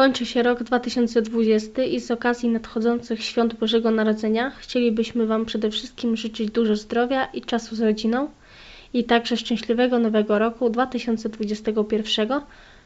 Kończy się rok 2020 i z okazji nadchodzących świąt Bożego Narodzenia chcielibyśmy Wam przede wszystkim życzyć dużo zdrowia i czasu z rodziną i także szczęśliwego nowego roku 2021,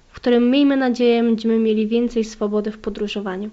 w którym miejmy nadzieję będziemy mieli więcej swobody w podróżowaniu.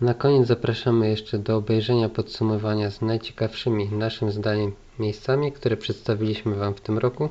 Na koniec zapraszamy jeszcze do obejrzenia podsumowania z najciekawszymi naszym zdaniem miejscami, które przedstawiliśmy Wam w tym roku.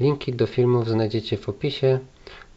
Linki do filmów znajdziecie w opisie.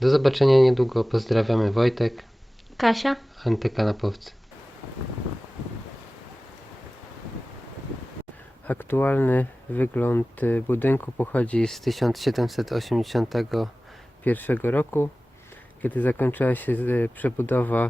Do zobaczenia niedługo. Pozdrawiamy Wojtek, Kasia? Antykanapowcy. Aktualny wygląd budynku pochodzi z 1781 roku, kiedy zakończyła się y, przebudowa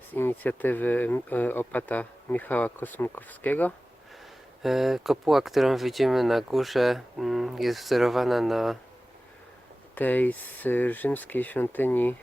z inicjatywy y, opata Michała Kosmukowskiego. E, Kopuła, którą widzimy na górze, jest wzorowana na tej z rzymskiej świątyni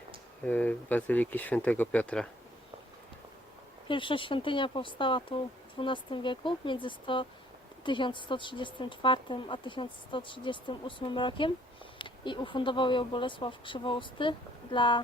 Bazyliki Świętego Piotra. Pierwsza świątynia powstała tu w XII wieku, między 100, 1134 a 1138 rokiem i ufundował ją Bolesław Krzywousty dla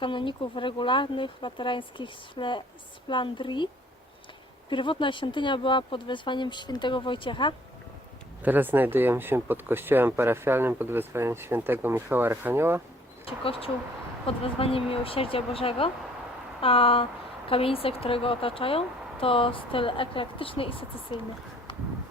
kanoników regularnych laterańskich z Flandrii. Pierwotna świątynia była pod wezwaniem świętego Wojciecha. Teraz znajdujemy się pod kościołem parafialnym pod wezwaniem świętego Michała Archanioła. czy kościół pod wezwaniem Miłosierdzia Bożego, a kamienice, które go otaczają, to styl eklektyczny i secesyjny.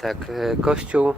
Tak, e, kościół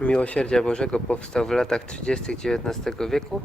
Miłosierdzia Bożego powstał w latach 30. XIX wieku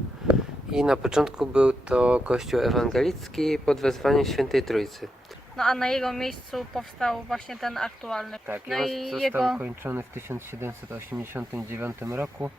i na początku był to kościół ewangelicki pod wezwaniem Świętej Trójcy. No a na jego miejscu powstał właśnie ten aktualny. Tak, No i został jego- ukończony w 1789 roku.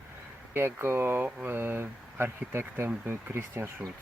Jego e, architektem był Christian Schulz.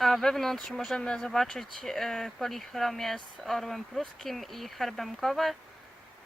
A wewnątrz możemy zobaczyć y, polichromię z orłem pruskim i herbem Kowe.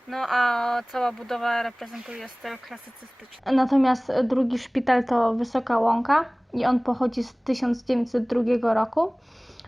No a cała budowa reprezentuje styl klasycystyczny. Natomiast drugi szpital to Wysoka Łąka i on pochodzi z 1902 roku,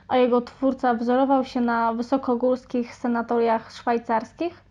a jego twórca wzorował się na wysokogórskich sanatoriach szwajcarskich,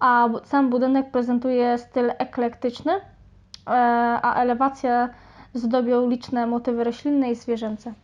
a sam budynek prezentuje styl eklektyczny, e, a elewację zdobią liczne motywy roślinne i zwierzęce.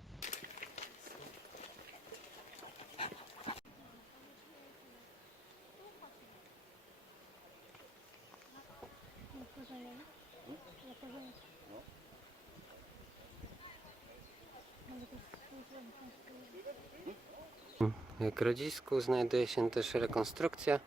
W Grodzisku znajduje się też rekonstrukcja.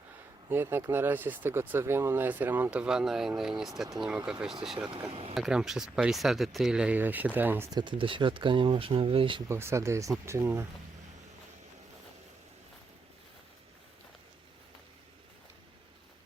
Jednak na razie z tego co wiem ona jest remontowana no i niestety nie mogę wejść do środka. Nagram przez palisadę tyle ile się da. Niestety do środka nie można wyjść, bo osada jest nieczynna.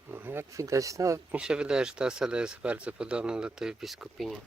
No, jak widać, no mi się wydaje, że ta osada jest bardzo podobna do tej w Biskupinie.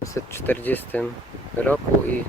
W 1940 roku i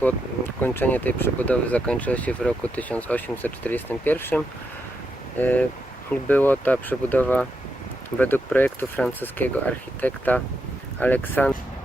bo kończenie tej przebudowy zakończyło się w roku 1841. Y, Było ta przebudowa według projektu francuskiego architekta Aleksandra